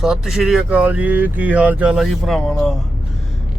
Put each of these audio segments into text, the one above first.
ਸਤਿ ਸ਼੍ਰੀ ਅਕਾਲ ਜੀ, ਕੀ ਹਾਲ ਚਾਲ ਆ ਜੀ ਭਰਾਵਾਂ ਦਾ?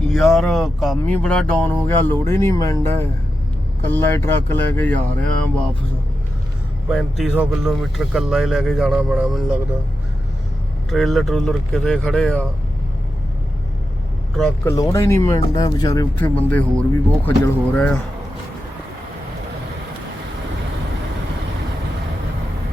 ਯਾਰ, ਕੰਮ ਹੀ ਬੜਾ ਡਾਊਨ ਹੋ ਗਿਆ, ਲੋੜ ਹੀ ਨਹੀਂ ਮਿਲਦਾ ਕੱਲਾ ਹੀ ਟਰੱਕ ਲੈ ਕੇ ਜਾ ਰਿਹਾ ਵਾਪਸ। 3500 ਕਿਲੋਮੀਟਰ ਕੱਲਾ ਹੀ ਲੈ ਕੇ ਜਾਣਾ ਬੜਾ ਮੈਨੂੰ ਲੱਗਦਾ। ਟ੍ਰੇਲਰ ਟਰੂਲਰ ਕਿਤੇ ਖੜੇ ਆ। ਟਰੱਕ ਲੋੜ ਹੀ ਨਹੀਂ ਮਿਲਦਾ ਵਿਚਾਰੇ ਉੱਥੇ ਬੰਦੇ ਹੋਰ ਵੀ ਬਹੁਤ ਖੱਜਲ ਹੋ ਰਹੇ ਆ।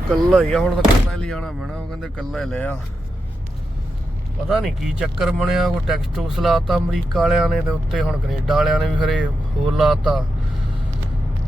ਕੱਲਾ ਹੀ ਆ, ਹੁਣ ਤਾਂ ਕੱਲਾ ਹੀ ਲਿਜਾਣਾ ਪੈਣਾ, ਉਹ ਕਹਿੰਦੇ ਕੱਲਾ ਹੀ ਲੈ ਆ। ਪਤਾ ਨਹੀਂ ਕੀ ਚੱਕਰ ਬਣਿਆ ਕੋ ਟੈਕਸ ਟੂਸ ਲਾਤਾ ਅਮਰੀਕਾ ਵਾਲਿਆਂ ਨੇ ਤੇ ਉੱਤੇ ਹੁਣ ਕੈਨੇਡਾ ਵਾਲਿਆਂ ਨੇ ਵੀ ਖਰੇ ਹੋਰ ਲਾਤਾ।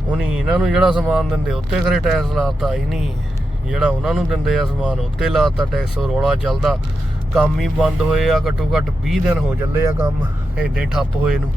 ਉਹਨੀ ਇਹਨਾਂ ਨੂੰ ਜਿਹੜਾ ਸਮਾਨ ਦਿੰਦੇ, ਉੱਤੇ ਖਰੇ ਟੈਕਸ ਲਾਤਾ ਹੀ ਨਹੀਂ। ਜਿਹੜਾ ਉਹਨਾਂ ਨੂੰ ਦਿੰਦੇ ਆ ਸਮਾਨ, ਉੱਤੇ ਲਾਤਾ ਟੈਕਸ ਰੋਲਾ ਚੱਲਦਾ। ਕੰਮ ਹੀ ਬੰਦ ਹੋਏ ਆ, ਘੱਟੋ ਘੱਟ 20 ਦਿਨ ਹੋ ਚੱਲੇ ਆ ਕੰਮ ਏਦਾਂ ਠੱਪ ਹੋਏ ਨੂੰ।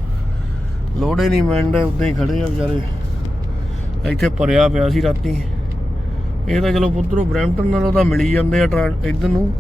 ਲੋੜੇ ਨਹੀਂ ਮਿਲਦੇ, ਉੱਦਾਂ ਹੀ ਖੜੇ ਆ ਵਿਚਾਰੇ। ਇੱਥੇ ਭਰਿਆ ਪਿਆ ਸੀ ਰਾਤੀ। ਇਹ ਤਾਂ ਚਲੋ ਪੁੱਤਰੋਂ ਬਰੈਂਪਟਨ ਨਾਲੋਂ ਤਾਂ ਮਿਲੀ ਜਾਂਦੇ ਆ ਟਰਾਂ- ਇੱਧਰ ਨੂੰ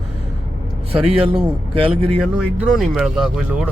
ਸਰੀ ਵੱਲ ਕੈਲਗਰੀ ਵੱਲ ਇਧਰੋਂ ਨਹੀਂ ਮਿਲਦਾ ਕੋਈ ਲੋਡ।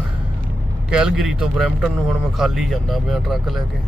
ਕੈਲਗਰੀ ਤੋਂ ਬਰੈਂਪਟਨ ਨੂੰ ਹੁਣ ਮੈਂ ਖਾਲੀ ਜਾਂਦਾ ਪਿਆ ਟਰੱਕ ਲੈ ਕੇ।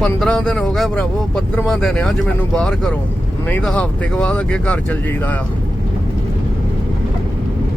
15 ਦਿਨ ਹੋ ਗਏ ਭਰਾਵੋ 15ਵਾਂ ਦਿਨ ਆ, ਅੱਜ ਮੈਨੂੰ ਬਾਹਰ ਕਰੋ ਨਹੀਂ ਤਾਂ ਹਫ਼ਤੇ ਕੁ ਬਾਅਦ ਅੱਗੇ ਘਰ ਚਲ ਜਾਈਦਾ ਆ।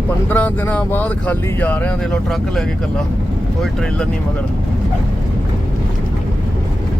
15 ਦਿਨਾਂ ਬਾਅਦ ਖਾਲੀ ਜਾ ਰਿਹਾ ਦੇ ਲੋ ਟਰੱਕ ਲੈ ਕੇ ਕੱਲਾ ਕੋਈ ਟ੍ਰੇਲਰ ਨਹੀਂ ਮਗਰ।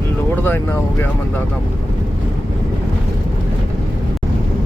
ਲੋਡ ਦਾ ਇੰਨਾ ਹੋ ਗਿਆ ਮੰਦਾ ਕੰਮ।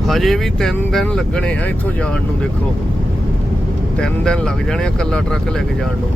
ਹਜੇ ਵੀ 3 ਦਿਨ ਲੱਗਣੇ ਆ ਇੱਥੋਂ ਜਾਣ ਨੂੰ, ਦੇਖੋ। 3 ਦਿਨ ਲੱਗ ਜਾਣੇ ਆ ਕੱਲਾ ਟਰੱਕ ਲੈ ਕੇ ਜਾਣ ਨੂੰ।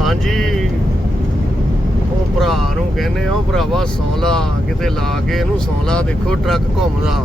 ਹਾਂਜੀ। ਉਹ ਭਰਾ ਨੂੰ ਕਹਿੰਦੇ ਆ, ਉਹ ਭਰਾਵਾ ਸੌਲਾ, ਕਿਤੇ ਲਾ ਕੇ ਇਹਨੂੰ ਸੌਲਾ, ਦੇਖੋ ਟਰੱਕ ਘੁੰਮਦਾ।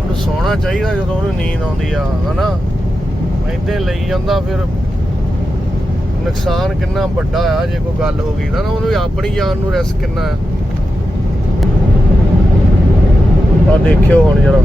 ਉਹਨੂੰ ਸੌਣਾ ਚਾਹੀਦਾ ਜਦੋਂ ਉਹਨੂੰ ਨੀਂਦ ਆਉਂਦੀ ਆ, ਹਨਾ? ਇੱਥੇ ਲਈ ਜਾਂਦਾ, ਫਿਰ ਨੁਕਸਾਨ ਕਿੰਨਾ ਵੱਡਾ ਆ, ਜੇ ਕੋਈ ਗੱਲ ਹੋ ਗਈ ਤਾਂ ਨਾ ਉਹਨੂੰ ਆਪਣੀ ਜਾਨ ਨੂੰ ਰਿਸਕ ਕਿੰਨਾ ਆ। ਆ ਦੇਖਿਓ ਹੁਣ ਜਰਾ।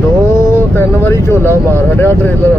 ਦੋ, ਤਿੰਨ ਵਾਰੀ ਝੋਲਾ ਮਾਰ ਹਟਿਆ ਟ੍ਰੇਲਰ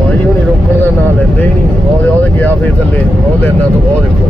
ਭਾਈ ਹੁਣੀ ਰੋਕਣ ਦਾ ਨਾਂ ਲੈਂਦੇ ਹੀ ਨਹੀਂ। ਉਹਦੇ ਉਹਦੇ ਗਿਆ ਫੇਰ ਥੱਲੇ। ਉਹ ਲੈਣਾ ਤੋਂ, ਉਹ ਦੇਖੋ।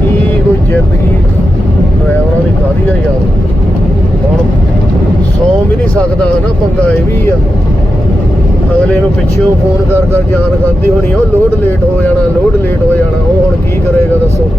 ਕੀ ਕੋਈ ਜ਼ਿੰਦਗੀ ਡਰਾਈਵਰਾਂ ਦੀ ਕਾਦੀ ਆ ਯਾਰ? ਹੁਣ ਸੌ ਵੀ ਨਹੀਂ ਸਕਦਾ ਨਾ ਪੰਗਾ ਇਹ ਵੀ ਆ। ਅਗਲੇ ਨੂੰ ਪਿੱਛੋਂ ਫੋਨ ਕਰ ਕਰ ਜਾਨ ਖਾਂਦੀ ਹੋਣੀ, ਉਹ ਲੋਡ ਲੇਟ ਹੋ ਜਾਣਾ, ਲੋਡ ਲੇਟ ਹੋ ਜਾਣਾ, ਉਹ ਹੁਣ ਕੀ ਕਰੇਗਾ ਦੱਸੋ?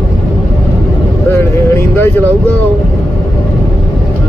ਅਣਿੰਦਾ ਹੀ ਚਲਾਊਗਾ ਉਹ।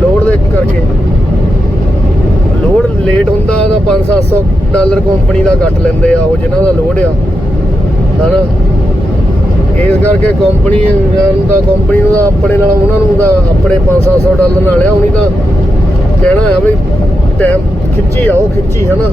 ਲੋਡ ਦੇ ਕਰਕੇ। ਲੋਡ ਲੇਟ ਹੁੰਦਾ ਤਾਂ 5-700 ਡਾਲਰ ਕੰਪਨੀ ਦਾ ਕੱਟ ਲੈਂਦੇ ਆ ਉਹ, ਜਿਨ੍ਹਾਂ ਦਾ ਲੋਡ ਆ। ਹਨਾ? ਇਸ ਕਰਕੇ ਕੰਪਨੀ ਦਾ ਕੰਪਨੀ ਨੂੰ ਤਾਂ ਆਪਣੇ ਨਾਲ, ਉਹਨਾਂ ਨੂੰ ਤਾਂ ਆਪਣੇ 5-700 ਡਾਲਰ ਨਾਲ ਆ, ਉਹਨੀ ਤਾਂ ਕਹਿਣਾ ਆ ਵੀ ਟਾਈਮ ਖਿੱਚੀ ਆਓ ਖਿੱਚੀ, ਹਨਾ?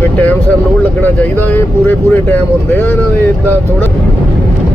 ਵੀ ਟਾਈਮ ਸਿਰ ਲੋਡ ਲੱਗਣਾ ਚਾਹੀਦਾ, ਇਹ ਪੂਰੇ ਪੂਰੇ ਟਾਈਮ ਹੁੰਦੇ ਆ ਇਹਨਾਂ ਦੇ ਇਦਾਂ ਥੋੜਾ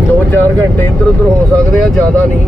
2-4 ਘੰਟੇ ਇੱਧਰ ਉੱਧਰ ਹੋ ਸਕਦੇ ਆ, ਜ਼ਿਆਦਾ ਨਹੀਂ।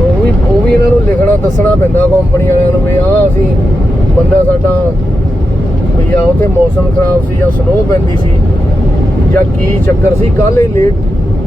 ਉਹ ਵੀ ਉਹ ਵੀ ਇਹਨਾਂ ਨੂੰ ਲਿਖਣਾ, ਦੱਸਣਾ ਪੈਂਦਾ ਕੰਪਨੀ ਵਾਲਿਆਂ ਨੂੰ ਵੀ ਆ ਅਸੀਂ, ਬੰਦਾ ਸਾਡਾ ਵੀ ਜਾਂ ਉੱਥੇ ਮੌਸਮ ਖਰਾਬ ਸੀ ਜਾਂ ਸਨੋ ਪੈਂਦੀ ਸੀ ਜਾਂ ਕੀ ਚੱਕਰ ਸੀ ਕੱਲ ਹੀ ਲੇਟ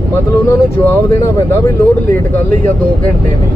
ਮਤਲਬ ਉਹਨਾਂ ਨੂੰ ਜਵਾਬ ਦੇਣਾ ਪੈਂਦਾ ਵੀ ਲੋਡ ਲੇਟ ਕਰ ਹੀ ਜਾਂ 2 ਘੰਟੇ ਨੇ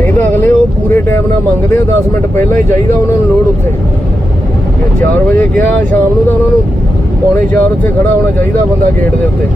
ਨਹੀਂ ਤਾਂ ਅਗਲੇ ਉਹ ਪੂਰੇ ਟਾਈਮ ਨਾਲ ਮੰਗਦੇ ਆ 10 ਮਿੰਟ ਪਹਿਲਾਂ ਹੀ ਚਾਹੀਦਾ ਉਹਨਾਂ ਨੂੰ ਲੋਡ ਉੱਥੇ। ਜੇ 4 ਵਜੇ ਗਿਆ, ਸ਼ਾਮ ਨੂੰ ਤਾਂ ਉਹਨਾਂ ਨੂੰ ਪੌਣੇ 4 ਉੱਥੇ ਖੜਾ ਹੋਣਾ ਚਾਹੀਦਾ ਬੰਦਾ ਗੇਟ ਦੇ ਉੱਤੇ।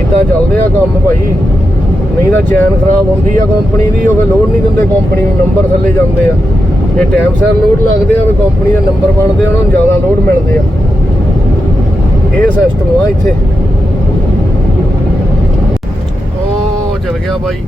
ਇਦਾਂ ਚੱਲਦੇ ਆ ਕੰਮ ਭਾਈ। ਨਹੀਂ ਤਾਂ ਚੈਨ ਖਰਾਬ ਹੁੰਦੀ ਆ ਕੰਪਨੀ ਦੀ, ਉਹ ਫਿਰ ਲੋਡ ਨਹੀਂ ਦਿੰਦੇ ਕੰਪਨੀ ਨੂੰ ਨੰਬਰ ਥੱਲੇ ਜਾਂਦੇ ਆ। ਜੇ ਟਾਈਮ ਸਿਰ ਲੋਡ ਲੱਗਦੇ ਆ ਵੀ ਕੰਪਨੀ ਦਾ ਨੰਬਰ ਬਣਦੇ ਉਹਨਾਂ ਨੂੰ ਜ਼ਿਆਦਾ ਲੋਡ ਮਿਲਦੇ ਆ। ਇਹ ਸਿਸਟਮ ਆ ਇੱਥੇ। ਉਹ ਚਲ ਗਿਆ ਬਾਈ।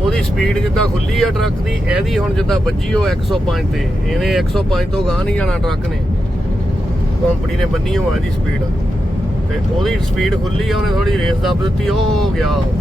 ਉਹਦੀ ਸਪੀਡ ਜਿੱਦਾਂ ਖੁੱਲੀ ਆ ਟਰੱਕ ਦੀ, ਇਹਦੀ ਹੁਣ ਜਿੱਦਾਂ ਵੱਜੀ ਉਹ 105 ਤੇ, ਇਹਨੇ 105 ਤੋਂ ਗਾਹ ਨਹੀਂ ਜਾਣਾ ਟਰੱਕ ਨੇ। ਕੰਪਨੀ ਨੇ ਬੰਨੀ ਹੋਆ ਇਹਦੀ ਸਪੀਡ ਤੇ ਉਹਦੀ ਸਪੀਡ ਖੁੱਲੀ ਆ, ਉਹਨੇ ਥੋੜੀ ਰੇਸ ਦੱਬ ਦਿੱਤੀ, ਉਹ ਗਿਆ ਉਹ।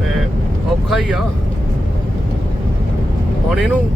ਤੇ ਔਖਾ ਹੀ ਆ। ਹੁਣ ਇਹਨੂੰ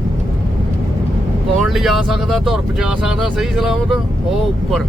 ਕੌਣ ਲਿਜਾ ਸਕਦਾ, ਧੁਰ ਪਹੁੰਚਾ ਸਕਦਾ, ਸਹੀ ਸਲਾਮਤ? ਉਹ ਉੱਪਰ।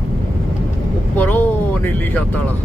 ਉੱਪਰ ਉਹ ਨੀਲੀ ਛੱਤ ਵਾਲਾ।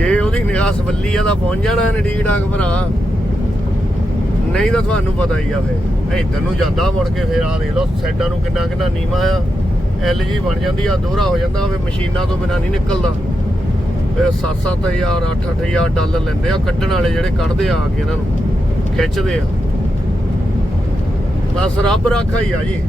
ਜੇ ਉਹਦੀ ਨਿਗਾਹ ਸਵੱਲੀ ਆ ਤਾਂ ਪਹੁੰਚ ਜਾਣਾ ਇਹਨੇ ਠੀਕ ਠਾਕ ਭਰਾ। ਨਹੀਂ ਤਾਂ ਤੁਹਾਨੂੰ ਪਤਾ ਹੀ ਆ ਫੇ ਇੱਧਰ ਨੂੰ ਜਾਂਦਾ, ਮੁੜ ਕੇ ਫੇਰ ਆ ਦੇਖ ਲਓ ਸਾਈਡਾਂ ਨੂੰ ਕਿੰਨਾ ਕਿੰਨਾ ਨੀਵਾ ਆ। ਐਲਜੀ ਬਣ ਜਾਂਦੀ ਆ ਦੋਹਰਾ ਹੋ ਜਾਂਦਾ ਫੇ ਮਸ਼ੀਨਾਂ ਤੋਂ ਬਿਨਾ ਨਹੀਂ ਨਿਕਲਦਾ। ਫਿਰ 7-7000 8-8000 ਡਾਲਰ ਲੈਂਦੇ ਆ, ਕੱਢਣ ਵਾਲੇ ਜਿਹੜੇ ਕੱਢਦੇ ਆ ਕੇ ਇਹਨਾਂ ਨੂੰ ਖਿੱਚਦੇ ਆ। ਬਸ ਰੱਬ ਰਾਖਾ ਹੀ ਆ ਜੀ।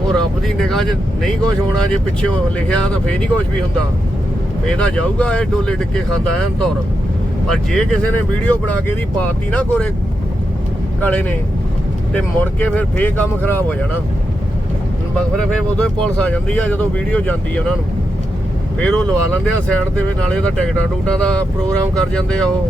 ਉਹ ਰੱਬ ਦੀ ਨਿਗਾਹ 'ਚ ਨਹੀਂ ਕੁਝ ਹੋਣਾ, ਜੇ ਪਿੱਛੋਂ ਲਿਖਿਆ ਤਾਂ ਫੇਰ ਨਹੀਂ ਕੁਝ ਵੀ ਹੁੰਦਾ। ਫੇਰ ਜਾਊਗਾ, ਇਹ ਡੋਲੇ ਟਿੱਕੇ ਖਾਂਦਾ ਐਨ ਧੁਰ ਪਰ ਜੇ ਕਿਸੇ ਨੇ ਵੀਡੀਓ ਬਣਾ ਕੇ ਇਹਦੀ ਪਾਤੀ ਨਾ ਕੋਰੇ, ਕਾਲੇ ਨੇ, ਤੇ ਮੁੜ ਕੇ ਫਿਰ ਫੇਰ ਕੰਮ ਖਰਾਬ ਹੋ ਜਾਣਾ। ਬਸ ਫਿਰ ਉਦੋਂ ਹੀ ਪੁਲਿਸ ਆ ਜਾਂਦੀ ਆ, ਜਦੋਂ ਵੀਡੀਓ ਜਾਂਦੀ ਆ ਉਹਨਾਂ ਨੂੰ। ਫਿਰ ਉਹ ਲਵਾ ਲੈਂਦੇ ਆ ਸਾਈਡ ਤੇ, ਵੀ ਨਾਲੇ ਉਹਦਾ ਟਿਕਟਾਂ ਟੂਟਾਂ ਦਾ ਪ੍ਰੋਗਰਾਮ ਕਰ ਜਾਂਦੇ ਆ ਉਹ।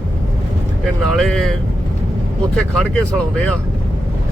ਤੇ ਨਾਲੇ ਉੱਥੇ ਖੜ ਕੇ ਸਲਾਉਂਦੇ ਆ।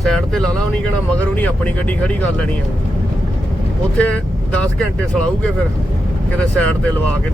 ਸਾਈਡ ਤੇ ਲਾਣਾ ਉਹਨੀ ਕਹਿਣਾ, ਮਗਰ ਉਹਨੀ ਆਪਣੀ ਗੱਡੀ ਖੜੀ ਕਰ ਲੈਣੀ ਆ। ਉੱਥੇ 10 ਘੰਟੇ ਸਲਾਊਗੇ ਫਿਰ। ਕਿਤੇ ਸਾਈਡ ਤੇ ਲਵਾ ਕੇ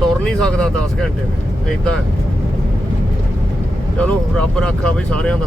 ਤੁਰ ਨਹੀਂ ਸਕਦਾ 10 ਘੰਟੇ ਇਦਾਂ ਚਲੋ, ਰੱਬ ਰਾਖਾ ਵੀ ਸਾਰਿਆਂ ਦਾ।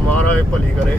ਮਹਾਰਾਜ ਭਲੀ ਕਰੇ।